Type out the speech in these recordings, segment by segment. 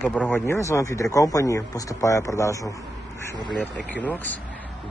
Доброго дня, з вами Фідер Компані. Поступає продажу Chevrolet Equinox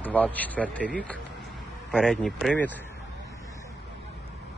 24 рік. Передній привід.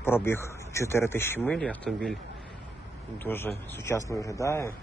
Пробіг 4000 миль. Автомобіль дуже сучасно виглядає.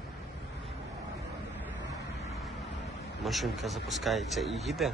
Машинка запускається і їде.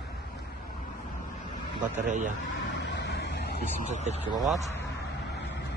Батарея 85 кВт.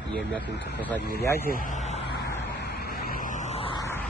Є м'якенька по задній ряді.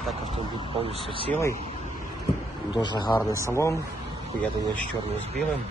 Так автомобіль повністю цілий. Дуже гарний салон. Поєднання з чорним з білим.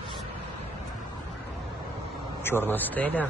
Чорна стеля.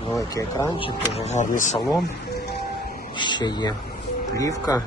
Великий екранчик, дуже гарний салон. Ще є плівка.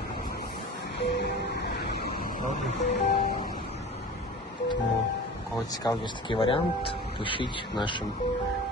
Тому, цікавий ось такий варіант, пишіть нашим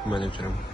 менеджерам.